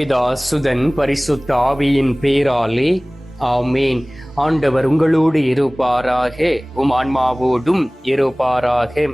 பிதா சுதன் பரிசுத்த ஆவியின் பேராலே ஆமேன். ஆண்டவர் உங்களோடு இருப்பாராக உம் ஆன்மாவோடும் இருப்பாராக.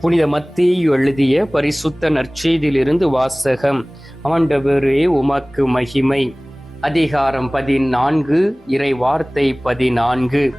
புனித மத்தேயு எழுதிய பரிசுத்த நற்செய்தியிலிருந்து வாசகம் ஆண்டவரே உமக்கு மகிமை. அதிகாரம் பதினான்கு இறை வார்த்தை பதினான்கு.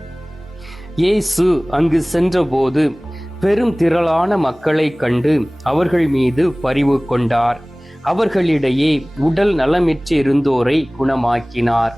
இயேசு அங்கு சென்றபோது பெரும் திரளான மக்களைக் கண்டு அவர்கள் மீது பரிவு கொண்டார். அவர்களிடையே உடல் நலமிற்று இருந்தோரை குணமாக்கினார்.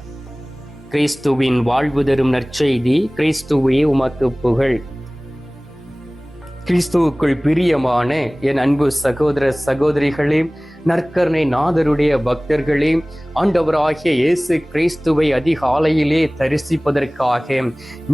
கிறிஸ்துவின் வாழ்வு தரும் நற்செய்தி கிறிஸ்துவே உமக்கு புகழ். கிறிஸ்துவுக்குள் பிரியமான என் அன்பு சகோதர சகோதரிகளே நற்கருணை நாதருடைய பக்தர்களே ஆண்டவராகிய இயேசு கிறிஸ்துவை அதிகாலையிலே தரிசிப்பதற்காக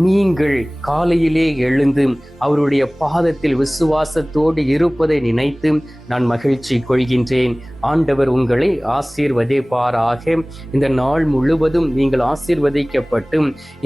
நீங்கள் காலையிலே எழுந்து அவருடைய பாதத்தில் விசுவாசத்தோடு இருப்பதை நினைத்து நான் மகிழ்ச்சி கொள்கின்றேன். ஆண்டவர் உங்களை ஆசீர்வதிப்பாராக. இந்த நாள் முழுவதும் நீங்கள் ஆசீர்வதிக்கப்பட்டு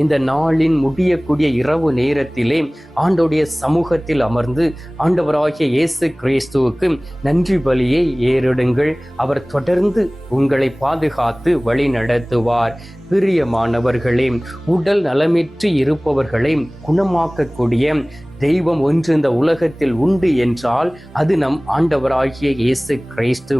இந்த நாளின் முடியக்கூடிய இரவு நேரத்திலே ஆண்டோடைய சமூகத்தில் அமர்ந்து ஆண்டவராகிய இயேசு கிறிஸ்துவுக்கு நன்றி பலியை ஏறிடுங்கள். அவர் தொடர்ந்து உங்களை பாதுகாத்து வழி நடத்துவார். பிரியமானவர்களே உடல் நலமின்றி இருப்பவர்களை குணமாக்கக்கூடிய தெய்வம் ஒன்று இந்த உலகத்தில் உண்டு என்றால் அது நம் ஆண்டவராகிய இயேசு கிறிஸ்து.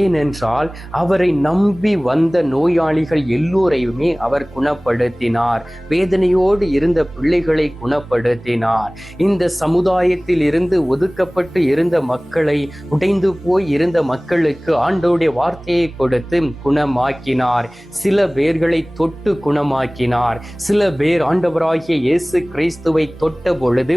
ஏனென்றால் அவரை நம்பி வந்த நோயாளிகள் எல்லோரையுமே அவர் குணப்படுத்தினார். வேதனையோடு இருந்த பிள்ளைகளை குணப்படுத்தினார். இந்த சமுதாயத்தில் இருந்து ஒதுக்கப்பட்டு இருந்த மக்களை உடைந்து போய் இருந்த மக்களுக்கு ஆண்டோடைய வார்த்தையை கொடுத்து குணமாக்கினார். சில பேர்களை தொட்டு குணமாக்கினார். சில பேர் ஆண்டவராகிய இயேசு கிறிஸ்துவை தொட்ட பொழுது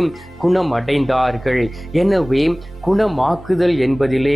குணமடைந்தார்கள். எனவே குணமாக்குதல் என்பதிலே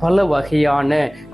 பல வகையான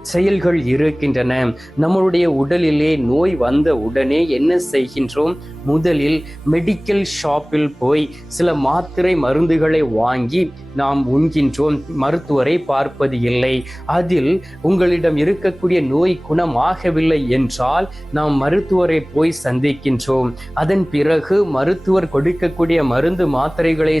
செயல்கள் இருக்கின்றன. நம்மளுடைய உடலிலே நோய் வந்த உடனே என்ன செய்கின்றோம்? முதலில் மெடிக்கல் ஷாப்பில் போய் சில மாத்திரை மருந்துகளை வாங்கி நாம் உண்கின்றோம். மருத்துவரை பார்ப்பது இல்லை. அதில் உங்களிடம் இருக்கக்கூடிய நோய் குணமாகவில்லை என்றால் நாம் மருத்துவரை போய் சந்திக்கின்றோம். அதன் பிறகு மருத்துவர் கொடுக்கக்கூடிய மருந்து மாத்திரைகளை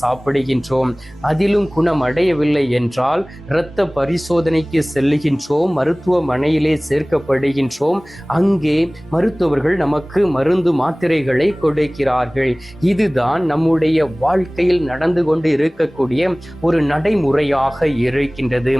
சாப்பிடுகின்றோம். அதிலும் குணம் அடையவில்லை என்றால் இரத்த பரிசோதனைக்கு செல்லுகின்றோம். மருத்துவமனையிலே சேர்க்கப்படுகின்றோம். அங்கே மருத்துவர்கள் நமக்கு மருந்து மாத்திரைகளை கொடுக்கிறார்கள். இதுதான் நம்முடைய வாழ்க்கையில் நடந்து கொண்டு இருக்கக்கூடிய ஒரு நடைமுறையாக இருக்கின்றது.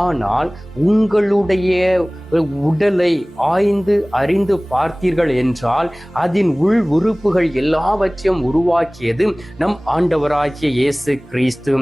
ஆனால் உங்களுடைய உடலை ஆய்ந்து அறிந்து பார்த்தீர்கள் என்றால் அதன் உள் உறுப்புகள் எல்லாவற்றையும் உருவாக்கியது நம் ஆண்டவராகிய இயேசு கிறிஸ்து.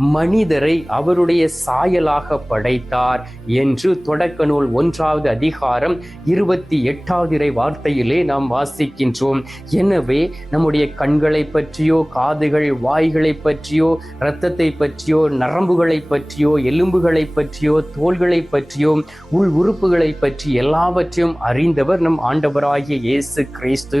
மனிதரை அவருடைய சாயலாக படைத்தார் என்று தொடக்க நூல் ஒன்றாவது அதிகாரம் இருபத்தி எட்டாவது இறை வார்த்தையிலே நாம் வாசிக்கின்றோம். எனவே நம்முடைய கண்களை பற்றியோ காதுகள் வாய்களை பற்றியோ இரத்தத்தை பற்றியோ நரம்புகளை பற்றியோ எலும்புகளை பற்றியோ தோள்களை பற்றியோ உள் உறுப்புகளை பற்றி எல்லாவற்றையும் அறிந்தவர் நம் ஆண்டவராகிய இயேசு கிறிஸ்து.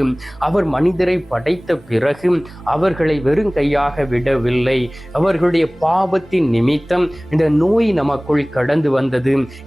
அவர் மனிதரை படைத்த பிறகு அவர்களை வெறும் கையாக விடவில்லை. அவர்களுடைய பாவத்தின் நிமித்தம் இந்த நோய் நமக்குள் கடந்து வந்தது.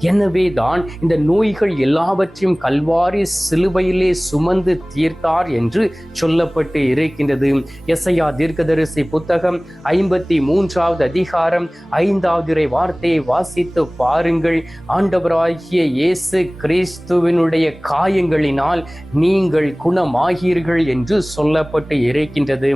எனவே தான் இந்த நோய்கள் எல்லாவற்றையும் கல்வாரி சிலுவையிலே சுமந்து தீர்த்தார் என்று சொல்லப்பட்டு இருக்கின்றது. எஸ்ஐயா தீர்க்கதரிசி புத்தகம் ஐம்பத்தி மூன்றாவது அதிகாரம் ஐந்தாவது வார்த்தையை வாசித்து பாருங்கள். ஆண்டவராகிய இயேசு கிறிஸ்துவினுடைய காயங்களினால் நீங்கள் குணமாகீர்கள் என்று சொல்லப்பட்டு இருக்கின்றது.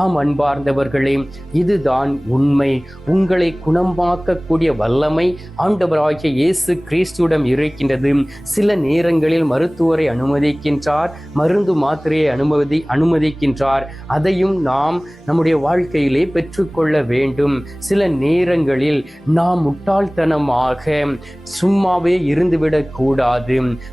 ஆம் அன்பார்ந்தவர்களே இதுதான் உண்மை. உங்களை குணமாக்கக்கூடிய வல்லமை ஆண்டவராகிய இயேசு கிறிஸ்துவிடம் இருக்கின்றது சில நேரங்களில் மருத்துவரை அனுமதிக்கின்றார் மருந்து மாத்திரையை அனுமதி அனுமதிக்கின்றார். அதையும் நாம் நம்முடைய வாழ்க்கையிலே பெற்றுக்கொள்ள வேண்டும். சில நேரங்களில் நாம் முட்டாள்தனமாக சும்மாவே இருந்துவிடக் கூடாது.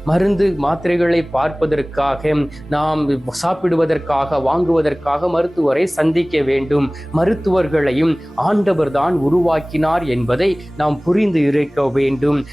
மருந்து மாத்திரைகளை பார்ப்பதற்காக நாம் சாப்பிடுவதற்காக வாங்குவதற்காக மருத்துவரை சந்திக்க வேண்டும். மருத்துவர்களையும் ஆண்டவர் தான் உருவாக்கினார் என்பதை நாம் புரிந்து இருக்க வேண்டும்.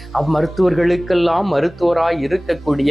மருத்துவர்களுக்கெல்லாம் மருத்துவராய் இருக்கக்கூடிய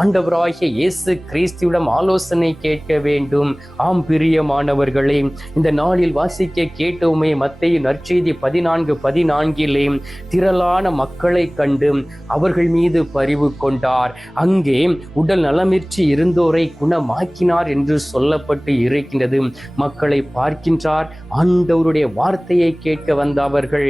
ஆண்டவராகிய இயேசு கிறிஸ்துவிடம் ஆலோசனை கேட்க வேண்டும். ஆம் பிரியமானவர்களே இந்த நாளில் வாசிக்க கேட்டோமே மத்திய நற்செய்தி பதினான்கு பதினான்கிலே திரளான மக்களை கண்டு அவர்கள் மீது பரிவு கொண்டார். அங்கே உடல் நலமின்றி இருந்தோரை குணமாக்கினார் என்று சொல்லப்பட்டு இருக்கின்றது. மக்களை பார்க்கின்றார் ஆண்டவருடைய வார்த்தையை கேட்க வந்த அவர்கள்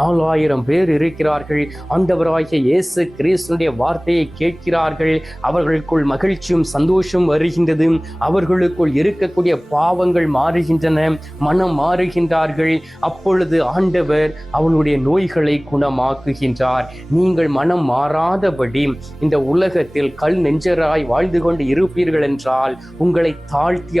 நாலாயிரம் பேர் இருக்கிறார்கள். ஆண்டவராகிய இயேசு கிறிஸ்துடைய வார்த்தையை கேட்கிறார்கள். அவர்களுக்குள் மகிழ்ச்சியும் சந்தோஷம் வருகின்றது. அவர்களுக்குள் இருக்கக்கூடிய பாவங்கள் மாறுகின்றன. மனம் மாறுகின்றார்கள். அப்பொழுது ஆண்டவர் அவளுடைய நோய்களை குணமாக்குகின்றார். நீங்கள் மனம் மாறாதபடி இந்த உலகத்தில் கல் நெஞ்சராய் வாழ்ந்து கொண்டு இருப்பீர்கள் என்றால் உங்களை தாழ்த்தி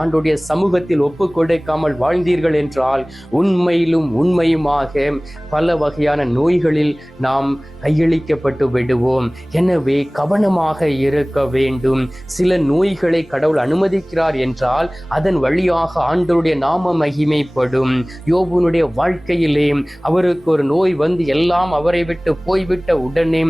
ஆண்டுடைய சமூகத்தில் ஒப்பு கொடுக்காமல் வாழ்ந்தீர்கள் என்றால் உண்மையிலும் உண்மையுமாக பல வகையான நோய்களில் நாம் கையளிக்கப்பட்டு விடுவோம். எனவே கவனமாக இருக்க வேண்டும். சில நோய்களை கடவுள் அனுமதிக்கிறார் என்றால் அதன் வழியாக ஆண்டவருடைய நாம மகிமைப்படும். யோபுனுடைய வாழ்க்கையிலே அவருக்கு ஒரு நோய் வந்து எல்லாம் அவரை விட்டு போய்விட்ட உடனே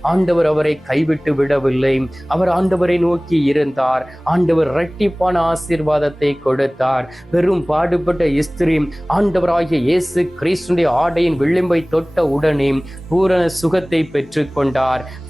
ஆண்டவர் அவரை கைவிட்டு விடவில்லை. அவர் ஆண்டவரை நோக்கி இருந்தார். ஆண்டவர் இரட்டிப்பான ஆசீர்வாதத்தை கொடுத்தார். பெரும் பாடுபட்ட இஸ்திரி ஆண்டவராகிய இயேசு கிறிஸ்துடைய ஆடையின் விளிம்பை தொட்ட உடனே பூரண சுகத்தை பெற்றுக்கொண்டார்.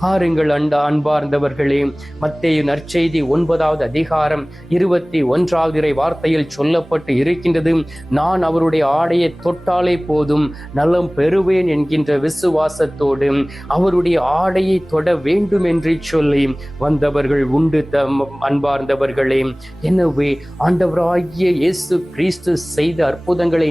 பாருங்கள் அண்ட அன்பார்ந்தவர்களே மத்தேயு நற்செய்தி ஒன்பதாவது அதிகாரம் இருபத்தி ஒன்றாவது இறை வார்த்தையில் சொல்லப்பட்டு இருக்கின்றது. நான் அவருடைய ஆடையை தொட்டாலே போதும் நலம் பெறுவேன் என்கின்ற விசுவாசத்தோடு அவருடைய ஆடையை தொட வேண்டும் என்று சொல்லி வந்தவர்கள் உண்டு தம் அன்பார்ந்தவர்களே. எனவே ஆண்டவராகிய இயேசு கிறிஸ்து செய்த அற்புதங்களை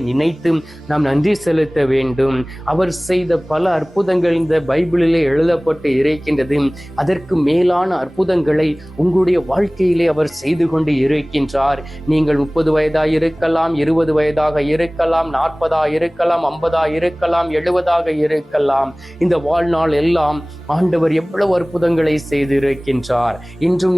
நினைத்து நாம் நன்றி செலுத்த வேண்டும். அவர் செய்த பல அற்புதங்கள் இந்த பைபிளிலே எழுத எழுதப்பட்டு இருக்கின்றது அதற்கு மேலான அற்புதங்களை உங்களுடைய வாழ்க்கையிலே அவர் செய்து கொண்டு இருக்கின்றார் நீங்கள் முப்பது வயதாக இருக்கலாம் இருபது வயதாக இருக்கலாம் நாற்பதா இருக்கலாம் ஐம்பதா இருக்கலாம் எழுபதாக இருக்கலாம். இந்த வாழ்நாள் எல்லாம் ஆண்டவர் எவ்வளவு அற்புதங்களை செய்திருக்கின்றார். இன்றும்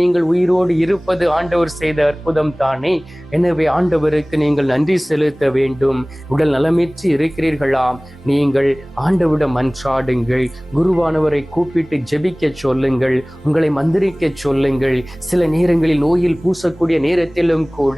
நீங்கள் உயிரோடு இருப்பது ஆண்டவர் செய்த அற்புதம் தானே. எனவே ஆண்டவருக்கு நீங்கள் நன்றி செலுத்த வேண்டும். உடல் நலமின்றி இருக்கிறீர்களாம். நீங்கள் ஆண்டவிடம் மன்றாடுங்கள் குருவானவரை ஆண்டவரை கூப்பிட்டு ஜெபிக்க சொல்லுங்கள் உங்களை மந்திரிக்க சொல்லுங்கள். சில நேரங்களில் நோயில் பூசக்கூடிய நேரத்திலும் கூட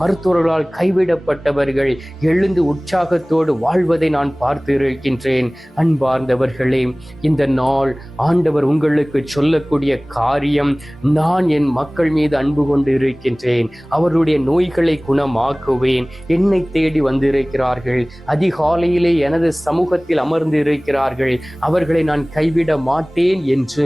மருத்துவர்களால் கைவிடப்பட்டவர்கள் எழுந்து உற்சாகத்தோடு வாழ்வதை நான் பார்த்து இருக்கின்றேன் அன்பார்ந்தவர்களே இந்த நாள் ஆண்டவர் உங்களுக்கு சொல்லக்கூடிய காரியம் நான் என் மக்கள் மீது அன்பு கொண்டு இருக்கின்றேன் அவருடைய நோய்களை குணமாக்குவேன். என்னை தேடி வந்திருக்கிறார்கள். அதிகாலையிலே எனது சமூகத்தில் அமர்ந்து இருக்கிறார்கள் அவர்களை நான் கைவிட மாட்டேன் என்று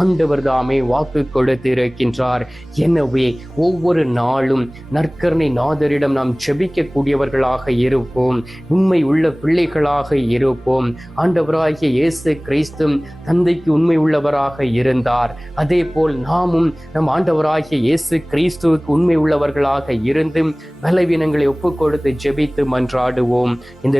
ஆண்டவர் தாமே வாக்கு கொடுத்திருக்கின்றார். எனவே ஒவ்வொரு நாளும் நற்கருணை நாதரிடம் நாம் செபிக்கக்கூடியவர்களாக இருப்போம். உண்மை உள்ள பிள்ளைகளாக இருப்போம். ஆண்டவராகிய இயேசு கிறிஸ்தும் தந்தைக்கு உண்மை உள்ளவராக இருந்தார். அதே போல் நாமும் நம் ஆண்டவராகிய இயேசு கிறிஸ்துவுக்கு உண்மை உள்ளவர்களாக இருந்து பலவீனங்களை ஒப்புக் கொடுத்து ஜெபித்து மன்றாடுவோம். இந்த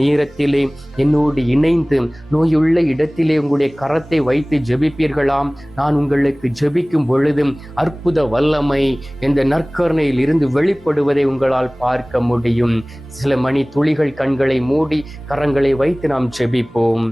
நேரத்திலே என்னோடு இணைந்து நோயுள்ள இடத்திலே உங்களுடைய கரத்தை வைத்து ஜெபிப்பீர்களாம். நான் உங்களுக்கு ஜெபிக்கும் பொழுதும் அற்புத வல்லமை இந்த நற்கருணையில் இருந்து வெளிப்படுவதை உங்களால் பார்க்க முடியும். சில மணி துளிகள் கண்களை மூடி கரங்களை வைத்து நாம் ஜெபிப்போம்.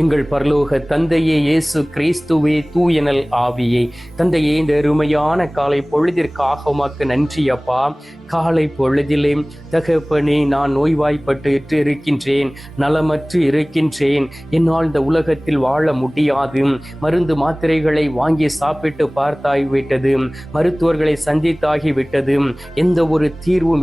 எங்கள் பரலோக தந்தையே இயேசு கிறிஸ்துவே தூயனல் ஆவியே. தந்தையே இந்த அருமையான காலை பொழுதிற்காக உமக்கு நன்றி அப்பா. காலை பொழுதிலே தகப்பனே நான் நோய்வாய்ப்பட்டு இருக்கின்றேன் நலமற்று இருக்கின்றேன். என்னால் இந்த உலகத்தில் வாழ முடியாது. மருந்து மாத்திரைகளை வாங்கி சாப்பிட்டு பார்த்தாகிவிட்டது மருத்துவர்களை சந்தித்தாகிவிட்டது. எந்த ஒரு தீர்வும்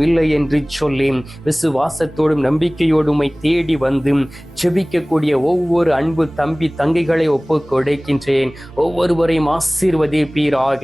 இல்லை என்று சொல்லி விசுவாசத்தோடும் நம்பிக்கையோடுமை தேடி வந்து செபிக்கக்கூடிய ஒவ்வொரு அன்பு தம்பி தங்கைகளை ஒப்பு கொடுக்கின்றேன். ஒவ்வொருவரையும் ஆசீர்வதிப்பீராக.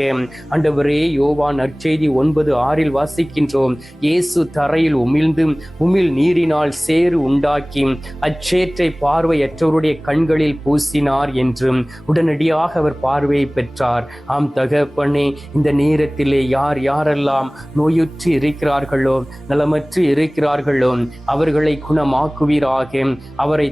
ஆண்டவரே யோவா நற்செய்தி ஒன்பது ஆறில் வாசிக்கின்றோம். இயேசு தரையில் உமிழ்ந்து உமிழ் நீரினால் சேறு உண்டாக்கி அச்சேற்றை பார்வையற்றவருடைய கண்களில் பூசினார் என்றும் உடனடியாக அவர் பார்வையை பெற்றார். ஆம் தகப்பனே இந்த நேரத்திலே யார் யாரெல்லாம் நோயுற்று இருக்கிறார்களோ நலமற்று இருக்கிறார்களோ அவர்களை குணமாக்குவீராக அவரை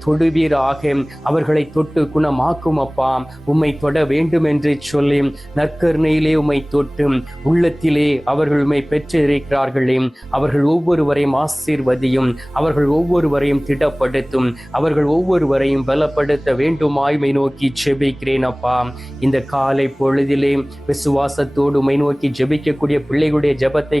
தொடுவீராக அவர்களை தொட்டு குணமாக்கும் அப்பா. உம்மை தொட வேண்டும் என்று சொல்லி நற்கருணையிலே உம்மை தொட்டு உள்ளத்திலே அவர்கள் உம்மை பெற்றிருக்கிறார்களே. அவர்கள் ஒவ்வொருவரையும் ஆசீர்வதியும் அவர்கள் ஒவ்வொருவரையும் திடப்படுத்தும் அவர்கள் ஒவ்வொருவரையும் பலப்படுத்த வேண்டுமாய் உம்மை நோக்கி ஜெபிக்கிறேன் அப்பா. இந்த காலை பொழுதிலே விசுவாசத்தோடு மை நோக்கி ஜெபிக்கக்கூடிய பிள்ளைகளுடைய ஜெபத்தை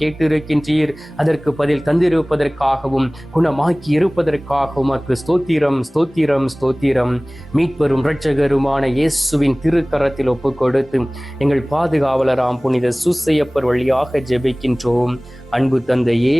கேட்டிருக்கின்றீர். அதற்கு பதில் தந்திருப்பதற்காகவும் குணமாக்கி இருப்பதற்காகவும் ஸ்தோத்திரம் ஸ்தோத்திரம் ஸ்தோத்திரம். ஸ்தோத்திரம் மீட்பெரும் இரட்சகருமான இயேசுவின் திருக்கரத்தில் ஒப்பு கொடுத்து எங்கள் பாதுகாவலராம் புனித சுசையப்பர் வழியாக ஜெபிக்கின்றோம். அன்பு தந்தையே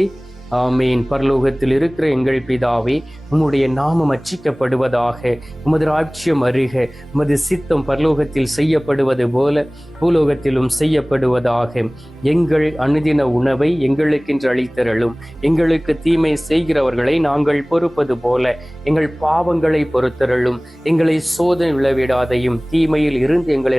ஆமீன். பரலோகத்தில் இருக்கிற எங்கள் பிதாவே உம்முடைய நாமம் அச்சிக்கப்படுவதாக உமது ராட்சியம் அருக உமது சித்தம் பரலோகத்தில் செய்யப்படுவது போல பூலோகத்திலும் செய்யப்படுவதாக. எங்கள் அனுதின உணவை எங்களுக்கென்று அளித்தரலும் எங்களுக்கு தீமை செய்கிறவர்களை நாங்கள் பொறுப்பது போல எங்கள் பாவங்களை பொறுத்தரலும் எங்களை சோதனை விழவிடாதையும் தீமையில் இருந்து எங்களை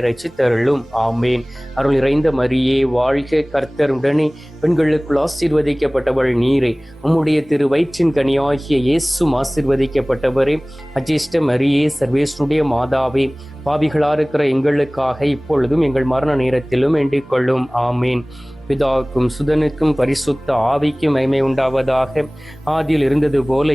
ரசித்தருளும் ஆமேன். அருள் இறைந்த மரியே வாழ்க கர்த்தருடனே. பெண்களுக்குள் ஆசீர்வதிக்கப்பட்டவள் நீரே. உம்முடைய திரு வயிற்றின் கனியாகிய இயேசும் ஆசீர்வதிக்கப்பட்டவரே. அஜேஷ்ட மரியே சர்வேஸ்வருடைய மாதாவே. பாவிகளாக இருக்கிற எங்களுக்காக இப்பொழுதும் எங்கள் மரண நேரத்திலும் வேண்டிக் கொள்ளும் ஆமேன். பிதாவுக்கும் சுதனுக்கும் பரிசுத்த ஆவிக்கும் மைமை உண்டாவதாக. ஆதியில் இருந்தது போல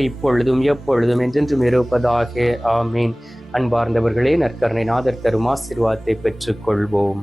இப்பொழுதும் எப்பொழுதும் என்றென்றும் இருப்பதாக. ஆமீன். அன்பார்ந்தவர்களே நற்கரணை நாதர் தரும் ஆசீர்வாதத்தை பெற்றுக்கொள்வோம்.